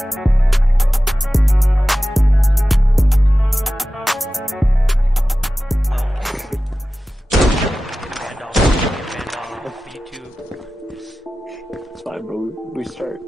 Randolph, Randolph, YouTube. It's fine, bro. We, start.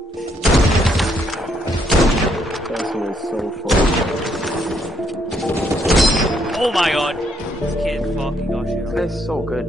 That was so fun. Oh my god! This kid fucking got shit. That's so good.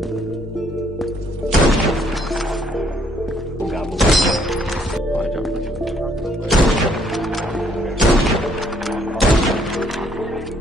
Eighty-four. Nice. I'm gonna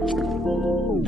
Oh.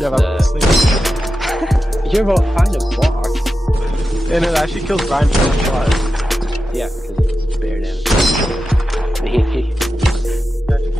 Yeah, that was sleep. You're about find a block. And it actually kills Brian for a shot. Yeah, because it's bear damage.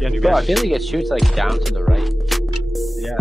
Yeah, Bro, I feel like it shoots like down to the right. yeah.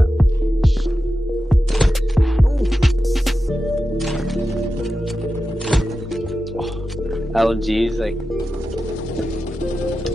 Oh, LG's like.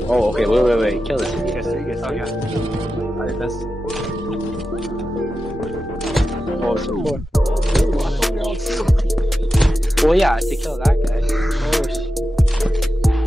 Oh, okay. Wait, wait, wait. Kill this. Kill this. Oh, yeah. Alright, that's. Oh, it's a four. Oh, Well, yeah, to kill that guy. Oh, sh-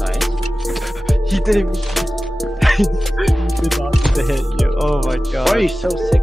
Nice. He didn't. he did not hit you. Oh my god. Why are you so sick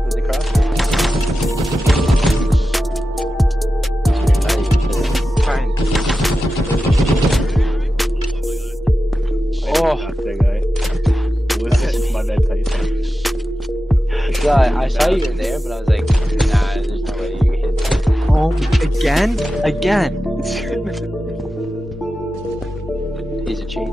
again?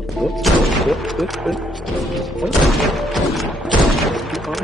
Oh, oh, oh, oh, oh, oh,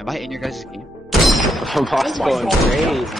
Am I in your guys' game? oh. Moss going crazy.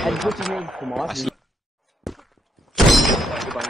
And what's his name? I Tomas?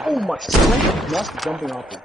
Oh my, Slam just jumping off him.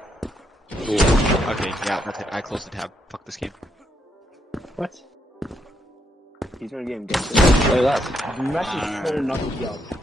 Okay, yeah, that's it. I closed the tab. Fuck this game. What? He's gonna get him guessed. Look at that. The message told nothing else.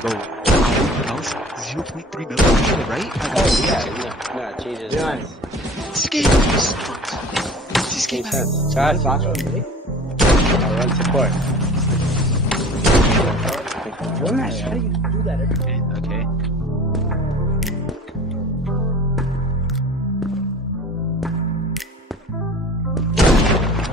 Bro, mouse 0.3 millimeters to the right? Oh, yeah, yeah, yeah, it changes. Nice. This game is fucked. This game Makes has sense. Chad, Flash? I'll run support. What? How do you do that every time? Okay, okay.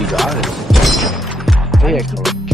You got it. Hey,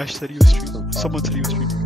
Ramesh said he was streaming. Someone said he was streaming.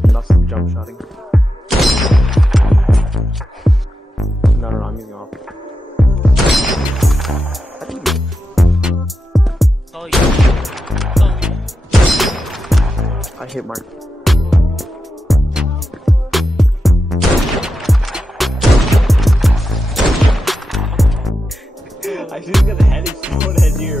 I just got a headache so that year.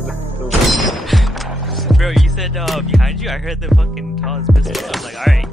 Bro, you said uh, behind you, I heard the fucking tallest pistol. I was like, alright.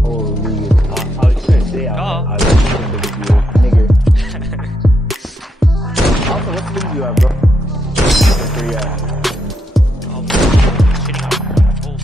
Holy Uh, I was just gonna say, I, Oh. I was thinking of you. nigger. Also, what skins do you have, bro? Three, uh, Oh, shitting out. Holy.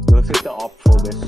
it looks like the op Phobos.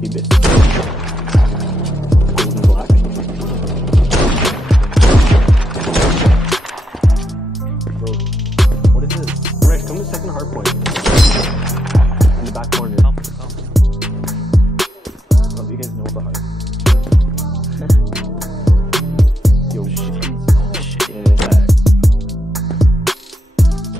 Phoebus.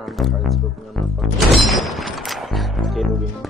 Carmen cards on a fucking potato game.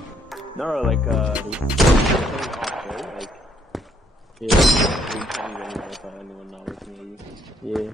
No, like, uh, they something off there, like, Yeah, three times anyway without anyone not looking at you. yeah.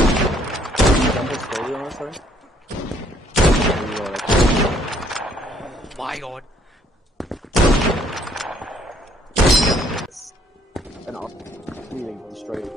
Jump slowly on us, sorry. My god. It.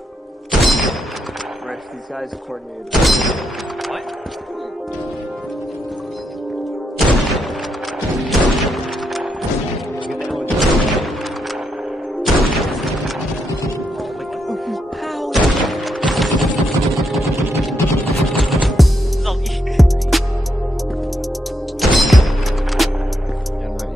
Right, these guys coordinated. What?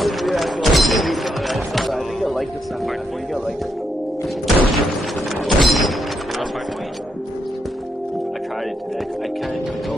I think I like this. I like it. That's hard to wait. I tried it today. I can't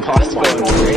impossible.